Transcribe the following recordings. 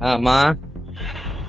ஆமா.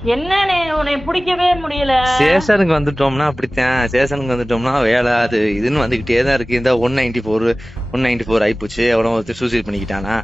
என்னண்ணே உன்னை பிடிக்கவே முடியல. சேஷனுக்கு வந்துட்டோம்னா அப்படித்தான். சேஷனுக்கு வந்துட்டோம்னா வேலை அது இதுன்னு வந்துகிட்டே தான் இருக்கு. இந்த one ninety four one ninety four ஆயிப்போச்சு. எவ்வளவு ஒருத்தர் சூசைட் பண்ணிக்கிட்டானா.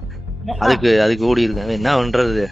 அதுக்கு அதுக்கு ஓடி இருக்கேன். என்ன பண்றது?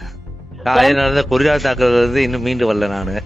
காலையில நடந்த கொரியா தாக்குறது வந்து இன்னும் மீண்டு வரல நானு.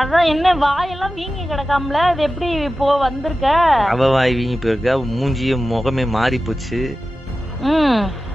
அதான் என்ன வாயெல்லாம் வீங்கி கிடக்காமல? எப்படி இப்போ வந்திருக்க? அவ வாய் வீங்கி போயிருக்கா. மூஞ்சியும் முகமே மாறி போச்சு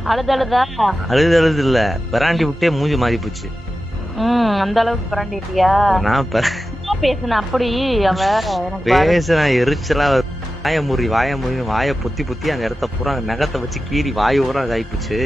ம் அழுது அழுதா இல்ல பராண்டி விட்டே மூஞ்சி மாறி போச்சு ம் அந்த அளவுக்கு பிராண்டிட்டியா? நான் பேசுன அப்படி அவ. பேசுறேன் எரிச்சலா. வாய முறி வாய முறி வாய பொத்தி பொத்தி அந்த இடத்த பூரா நகத்தை வச்சு கீறி வாய் ஊரா இதாயிப்போச்சு.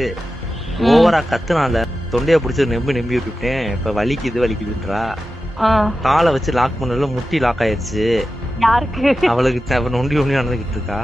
ஓவரா கத்துனால தொண்டைய பிடிச்சி நெம்பி நெம்பி விட்டுட்டேன். இப்ப வலிக்குது வலிக்குதுன்றா. காலை வச்சு லாக் பண்ணல முட்டி லாக் ஆயிருச்சு. யாருக்கு? அவளுக்கு நொண்டி நொண்டி நடந்துகிட்டு இருக்கா.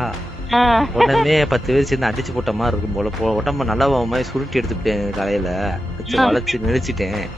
உடனே பத்து பேர் சேர்ந்து அடிச்சு போட்ட மாதிரி இருக்கும் போல. போ உடம்ப நல்லா மாதிரி சுருட்டி எடுத்துட்டேன் காலையில வச்சு வளைச்சு.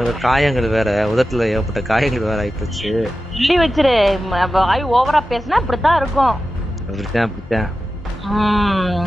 அது காயங்கள் வேற உதட்டுல ஏற்பட்ட காயங்கள் வேற ஆயிப்போச்சு. சொல்லி வச்சிரு வாய் ஓவரா பேசினா இப்படித்தான் இருக்கும். அப்படித்தான் அப்படித்தான்.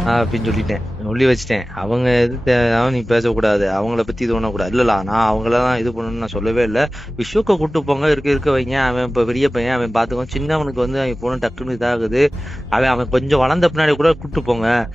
அப்படின்னு சொல்லிட்டேன். சொல்லி வச்சிட்டேன். அவங்க எது தேவையானு நீ பேசக்கூடாது. அவங்கள பத்தி இது பண்ணக்கூடாது. இல்ல நான் அவங்களதான் இது பண்ணணும்னு நான் சொல்லவே இல்லை. விஸ்வக்க கூட்டு போங்க. இருக்க இருக்க வைங்க. அவன் இப்ப பெரிய பையன். அவன் பாத்துக்கோ. சின்னவனுக்கு வந்து அவன் போன டக்குன்னு இதாகுது. அவன் அவன் கொஞ்சம் வளர்ந்த பின்னாடி கூட கூட்டு போங்க.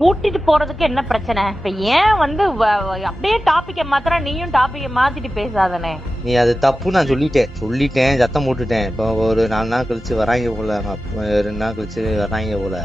கூட்டிட்டு போறதுக்கு என்ன பிரச்சனை? இப்ப ஏன் வந்து அப்படியே டாபிக்க மாத்திர நீயும் டாபிக்க மாத்திட்டு பேசாதனே. நீ அது தப்பு நான் சொல்லிட்டேன். சொல்லிட்டேன் சத்தம் போட்டுட்டேன். இப்போ ஒரு நாலு நாள் கழிச்சு வராங்க போல ரெண்டு நாள் கழிச்சு வராங்க போல.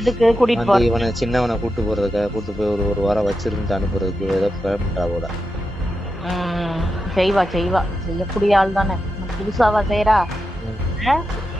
எதுக்கு கூட்டிட்டு போற? இவனை சின்னவனை கூட்டு போறதுக்கு கூட்டு போய் ஒரு ஒரு வாரம் வச்சிருந்து அனுப்புறதுக்கு ஏதோ பிளான் பண்றா போல. செய்வா செய்வா. செய்யக்கூடிய ஆள் தானே புதுசாவா செய்யறா?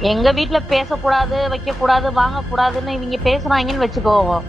எங்க வீட்டுல பேசக்கூடாது வைக்க கூடாது வாங்க கூடாதுன்னு இவங்க பேசுறாங்கன்னு வச்சுக்கோ.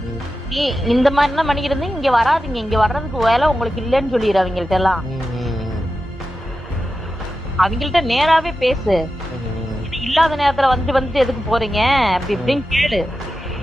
நீ இந்த மாதிரி எல்லாம் பண்ணிக்கிறது இங்க வராதீங்க. இங்க வர்றதுக்கு வேலை உங்களுக்கு இல்லைன்னு சொல்லிடு அவங்கள்ட்ட எல்லாம் அவங்கள்ட்ட நேராவே பேசு. இல்லாத நேரத்துல வந்துட்டு வந்துட்டு எதுக்கு போறீங்க? அப்படி இப்படின்னு கேளு.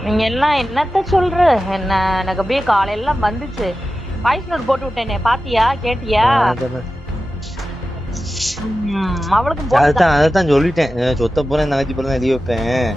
நீங்க எல்லாம் என்னத்த சொல்ற? என்ன எனக்கு அப்படியே காலையெல்லாம் வந்துச்சு. வாய்ஸ் நோட் போட்டு விட்டேனே பாத்தியா? கேட்டியா? அதான் அதான் சொல்லிட்டேன். சொத்த பூரா என் தங்கச்சி பூரா எழுதி வைப்பேன்.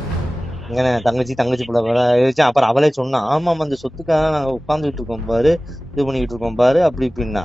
இங்க தங்கச்சி தங்கச்சி பிள்ளை எழுதிச்சேன் அப்புறம் அவளே சொன்னா ஆமா அந்த சொத்துக்காக நாங்க உட்கார்ந்துட்டு இருக்கோம் பாரு இது பண்ணிட்டு இருக்கோம் பாரு அப்படி இப்படின்னா.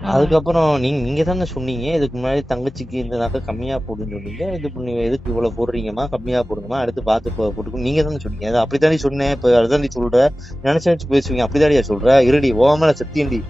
அதுக்கப்புறம் நீங்க நீங்க தானே சொன்னீங்க இதுக்கு முன்னாடி தங்கச்சிக்கு இந்த நகை கம்மியா போடுன்னு சொன்னீங்க இது பண்ணி எதுக்கு இவ்வளவு போடுறீங்கம்மா கம்மியா போடுங்கம்மா அடுத்து பார்த்து போட்டுக்கோ. நீங்க தானே சொன்னீங்க. அது அப்படித்தானே சொன்னேன் இப்ப அதுதான் சொல்ற நினைச்சு நினைச்சு பேசுவீங்க அப்படிதாடியா சொல்ற? இருடி ஓமல சத்தியண்டி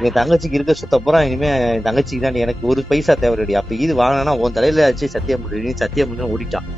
என் தங்கச்சிக்கு இருக்க சொத்த பூரா இனிமே என் தங்கச்சிக்கு தான் எனக்கு ஒரு பைசா தேவையடி அப்ப இது வாங்கினா உன் தலையில வச்சு சத்தியம் பண்ணி சத்தியம் பண்ணி ஓடிட்டான்.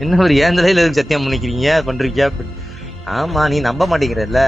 என்ன ஒரு ஏன் தலையில எதுக்கு சத்தியம் பண்ணிக்கிறீங்க? பண்றீங்க ஆமா நீ நம்ப மாட்டேங்கிறல்ல.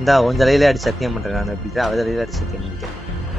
இந்த உன் தலையில அடி சத்தியம் பண்றேன் நான் அப்படி அவ தலையில அடி சத்தியம்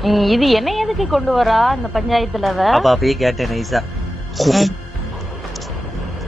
ம், இது என்ன எதுக்கு கொண்டு வரா இந்த பஞ்சாயத்துல அவ? அப்ப அப்பயே கேட்டேன் நைஸா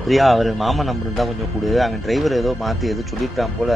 பிரியா அவரு மாமா நம்பர் இருந்தா கொஞ்சம் கொடு. அவன் டிரைவர் ஏதோ மாத்தி ஏதோ சொல்லிட்டான் போல.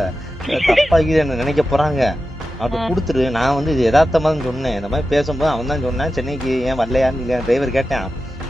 தப்பாக்கி என்ன நினைக்க போறாங்க? அவர்கிட்ட கொடுத்துரு. நான் வந்து இது யதார்த்தமா தான் சொன்னேன். இந்த மாதிரி பேசும்போது அவன் தான் சொன்னான். சென்னைக்கு ஏன் வரலையான்னு இல்லையா டிரைவர் கேட்டேன்.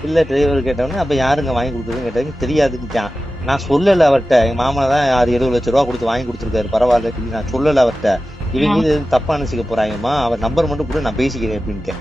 இல்ல டிரைவர் கேட்டவொடனே அப்ப யாருங்க வாங்கி கொடுத்ததுன்னு கேட்டாங்க தெரியாதுன்னுட்டான் நான் சொல்லல அவர்கிட்ட. எங்க மாமா தான் ஆறு எழுபது லட்ச ரூபா கொடுத்து வாங்கி கொடுத்துருக்காரு. பரவாயில்ல சொல்லி நான் சொல்லல அவர்கிட்ட. இவங்க இது தப்பா நினைச்சுக்க போறாங்கம்மா. அவர் நம்பர் மட்டும் கூட நான் பேசிக்கிறேன் அப்படின்ட்டு.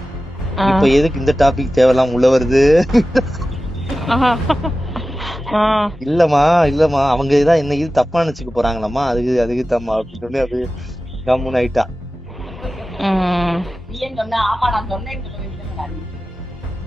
இப்ப எதுக்கு இந்த டாபிக் தேவையில்லாம உள்ள வருது. இல்லம்மா இல்லம்மா. அவங்க இதான் என்ன இது தப்பா நினைச்சுக்க போறாங்களாம்மா. அதுக்கு அதுக்கு தம்மா அப்படின்னு சொல்லி அது கம்முன்னு ஆயிட்டா.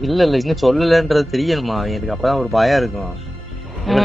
இல்ல இல்ல இன்னும் சொல்லலன்றது தெரியணுமா எனக்கு அப்பதான் ஒரு பயம் இருக்கும்.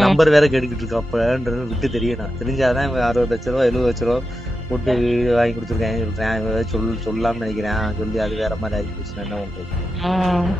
நம்பர் வேற கேட்டுக்கிட்டு இருக்கா அப்பன்றது விட்டு தெரியணும். தெரிஞ்சாதான் அறுபது லட்ச ரூபா எழுபது லட்ச ரூபா போட்டு வீடு வாங்கி கொடுத்துருக்கேன் ஏதாவது சொல் சொல்லாம நினைக்கிறேன். சொல்லி அது வேற மாதிரி ஆகி போச்சுன்னா என்ன பண்றது? ம்.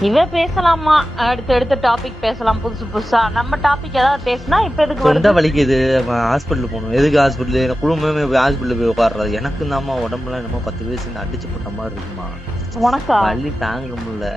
இவ பேசலாமா? அடுத்து அடுத்த டாபிக் பேசலாம் புதுசு புதுசா. நம்ம டாபிக் ஏதாவது பேசினா இப்ப எதுக்கு வருது? வலிக்குது ஹாஸ்பிட்டல் போகணும். எதுக்கு ஹாஸ்பிட்டல் எனக்கு குடும்பமே போய் ஹாஸ்பிட்டல் போய் உட்காடுறது எனக்கு தாம்மா உடம்புலாம் என்னமோ பத்து வயசு அடிச்சு போட்ட மாதிரி இருக்குமா? உனக்கா? வலி தாங்க முடியல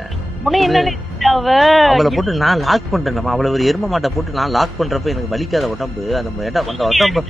அவளை போட்டு நான் லாக் பண்றேன் அவளை ஒரு எரும மாட்டை போட்டு நான் லாக் பண்றப்ப எனக்கு வலிக்காத உடம்பு. அந்த இடம் அந்த உடம்பு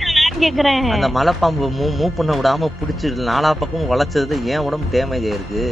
அந்த மலைப்பாம்பு மூவ் மூவ் பண்ண விடாம புடிச்சு நாலா பக்கமும் வளைச்சது ஏன் உடம்பு டேமேஜ் ஆயிருக்கு?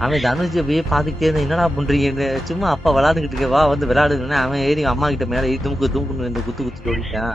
அவன் தனுஜ் அப்படியே பாத்துக்கிட்டே இருந்தா என்னடா பண்றீங்கன்னு சும்மா அப்பா விளையாண்டுகிட்டு இருக்க வா வந்து விளையாடுங்கன்னு அவன் ஏறி அம்மா கிட்ட மேல ஏறி துமுக்கு துமுக்குன்னு இந்த குத்து குத்து ஓடிட்டான்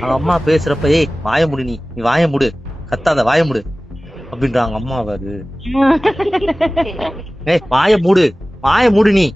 அவன் அம்மா பேசுறப்ப ஏய் வாய முடி நீ. நீ வாய முடு. கத்தாத வாய முடு. அப்படின்றாங்க அம்மா அவரு ஏய் வாய மூடு. வாய மூடு நீ.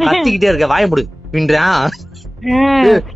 கத்திக்கிட்டே இருக்க வாய மூடு. அப்படின்றான்.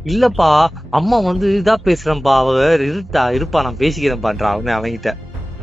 இல்லப்பா அம்மா வந்து இதா பேசுறேன்பா. அவ இருட்டா இருப்பா நான் பேசிக்கிறேன்பான்றா அவனே அவன்கிட்ட.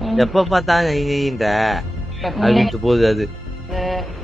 ம். எப்ப பார்த்தா இந்த அப்படின்ட்டு போகுது அது.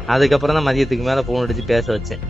அதுக்கப்புறம் தான் மதியத்துக்கு மேல போன் அடிச்சு பேச வச்சேன்.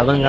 அவங்க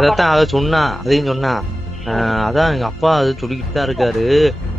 அதான் அவ சொன்னா அதையும் சொன்னா. அதான் எங்க அப்பா அது சொல்லிக்கிட்டு தான் இருக்காரு.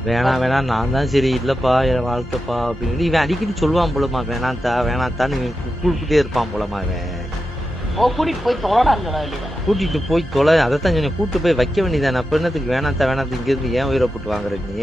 வேணாம் வேணாம் நான் தான் சரி இல்லப்பா என் வாழ்க்கைப்பா அப்படின்னு சொல்லி இவன் அடிக்கடி சொல்லுவான் போலமா வேணாத்தா வேணாத்தான்னு இவன் கூப்பிட்டே இருப்பான் போலமா இவன். ஓ கூட்டிட்டு போய் கூட்டிட்டு தொலை அதைத்தான் சொன்னேன் கூட்டு போய் வைக்க வேண்டியதானே அப்ப என்னத்துக்கு வேணாத்தா வேணாத்தா இங்க இருந்து ஏன் உயிரை போட்டு வாங்குற நீ?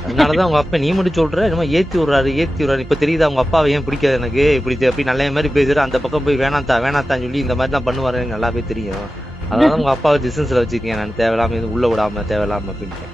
அதனாலதான் உங்க அப்பா நீ மட்டும் சொல்ற என்னமோ ஏத்தி விடுறாரு ஏத்தி விடுறாரு இப்ப தெரியுதா உங்க அப்பாவை ஏன் பிடிக்காது எனக்கு? இப்படி அப்படி நல்ல மாதிரி பேசுற அந்த பக்கம் போய் வேணாத்தா வேணாத்தான்னு சொல்லி இந்த மாதிரி தான் பண்ணுவாரு எனக்கு நல்லாவே தெரியும். அதனால உங்க அப்பாவை டிஸ்டன்ஸ்ல வச்சிருக்கேன் நான் தேவையில்லாம உள்ள விடாம தேவையில்லாம அப்படின்ட்டு.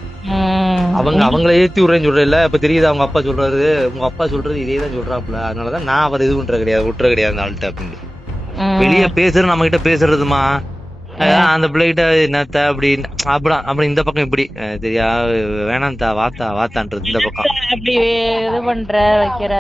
அவங்க அவங்கள ஏத்தி விடுறேன்னு சொல்றேன் இப்ப தெரியுதா அவங்க அப்பா சொல்றாரு? உங்க அப்பா சொல்றது இதே தான் சொல்றாப்புல. அதனாலதான் நான் அவர் இது பண்றது கிடையாது விட்டுற கிடையாது அந்த ஆள்கிட்ட அப்படின்னு. வெளிய பேசுற நம்ம கிட்ட பேசுறதுமா அந்த பிள்ளைகிட்ட என்னத்த அப்படின்னு அப்படி அப்படி இந்த பக்கம் இப்படி. அஹ் சரியா வேணாம்தா வாத்தா வாத்தான்றது இந்த பக்கம். அப்படி இது பண்ற வைக்கிற?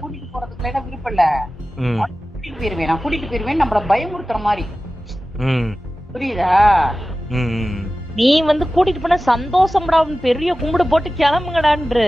கூட்டிட்டு போறதுக்குள்ள எல்லாம் விருப்பம் இல்ல? கூட்டிட்டு போயிருவேன் நான் கூட்டிட்டு போயிருவேன் நம்மள பயமுறுத்துற மாதிரி. புரியுதா? நீ வந்து கூட்டிட்டு போன சந்தோஷம்டா பெரிய கும்பிடு போட்டு கிளம்புங்கடான்று.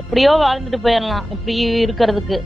எப்படியோ வாழ்ந்துட்டு போயிடலாம் இப்படி இருக்கிறதுக்கு.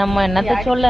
நம்ம என்னத்த சொல்ல?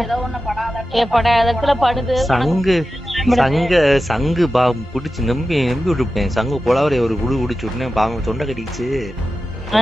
ஏ படாதத்துல படுது. சங்கு சங்க சங்கு பா புடிச்சு நம்பி நம்பி விட்டுட்டேன் சங்கு புலவரை ஒரு குடு குடிச்சு விட்டுனேன். பாவம் தொண்டை கடிச்சு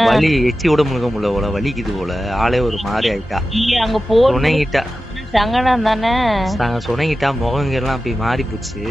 வலி எச்சி விட முழுக முடியல போல வலிக்குது போல. ஆளே ஒரு மாதிரி ஆயிட்டா. அங்க போர் சுணங்கிட்டா சங்கடம் தானே சுணங்கிட்டா முகங்கெல்லாம் அப்படி மாறி போச்சு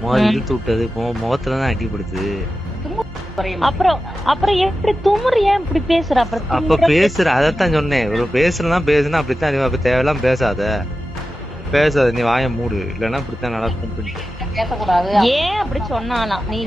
முகம் இழுத்து விட்டது. முகத்துல தான் அடிபடுது. குறைய அப்புறம் அப்புறம் எப்படி துமுறு ஏன் இப்படி பேசுற? அப்புறம் அப்ப பேசுற அதத்தான் சொன்னேன். ஒரு பேசுறதா பேசுனா அப்படித்தான் நீ அப்ப தேவையெல்லாம் பேசாத. பேசாத நீ வாயை மூடு. இல்லைன்னா இப்படித்தான் நடக்கும். பேசக்கூடாது. ஏன் அப்படி சொன்னாலாம்? நீ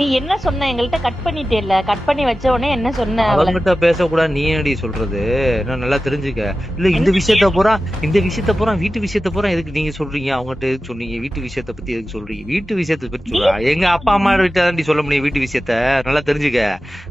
நீ என்ன சொன்ன? எங்கள்கிட்ட கட் பண்ணிட்டே இல்ல கட் பண்ணி வச்ச உடனே என்ன சொன்ன அவங்கிட்ட பேசக்கூடாது நீ என்னடி சொல்றது? என்ன நல்லா தெரிஞ்சுக்க. இல்ல இந்த விஷயத்த பூரா இந்த விஷயத்த பூரா வீட்டு விஷயத்த பூரா எதுக்கு நீங்க சொல்றீங்க? அவங்ககிட்ட எதுக்கு சொன்னீங்க? வீட்டு விஷயத்த பத்தி எதுக்கு சொல்றீங்க? வீட்டு விஷயத்த பத்தி சொல்றா. எங்க அப்பா அம்மா கிட்ட தாண்டி சொல்ல முடியும் வீட்டு விஷயத்த. நல்லா தெரிஞ்சுக்க.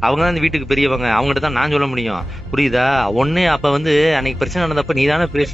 அவங்க தான் இந்த வீட்டுக்கு பெரியவங்க. அவங்ககிட்ட தான் நான் சொல்ல முடியும். புரியுதா? ஒண்ணு அப்ப வந்து அன்னைக்கு பிரச்சனை நடந்தப்ப நீ தானே பேசு